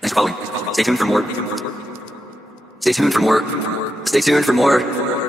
Thanks for following. Stay tuned for more. Stay tuned for more. Stay tuned for more.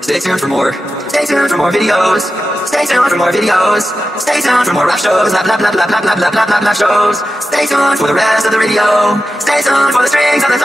Stay tuned for more. Stay tuned for more videos. Stay tuned for more videos. Stay tuned for more rap shows. Blah blah blah blah blah blah blah blah blah shows. Stay tuned for the rest of the radio. Stay tuned for the strings of the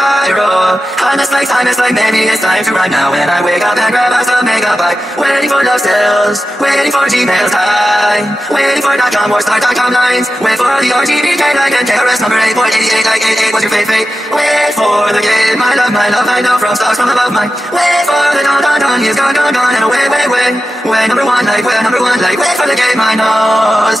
spiral. Time is like time is like maybe it's time to rhyme now. When I wake up and grab a some makeup, I waiting for love stills, waiting for Gmail's time, waiting for .com or start.com lines. Wait for the RGBK like and KRS number 8.88 like 88. What's your fate fate? Wait for the game, my love, my love, I know from stars from above. My wait for the dawn, dawn, dawn. He's gone, gone, gone, and away, way, way. Way number one, like way number one, like wait for the game, my nose.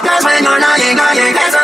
That's when you're lying, lying, hands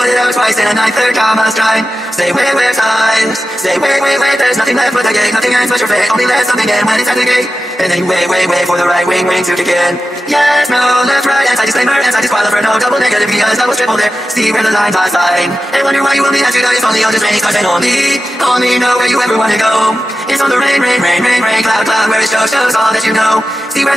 put it out twice in a ninth, third comma strike. Stay way, way times. Stay way, way, way. There's nothing left but the gate, nothing ends but your fate. Only left something in when it's at the gate. And then you wait, wait, wait for the right wing, wing to kick in. Yes, no, left, right, anti disclaimer, anti disqualifier, no double negative because double triple there. See where the lines are signed. And wonder why you only have to die if only on just rain, and only, only know where you ever wanna go. It's on the rain, rain, rain, rain, rain, cloud, cloud, where it shows, shows all that you know. See where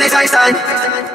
they type sign.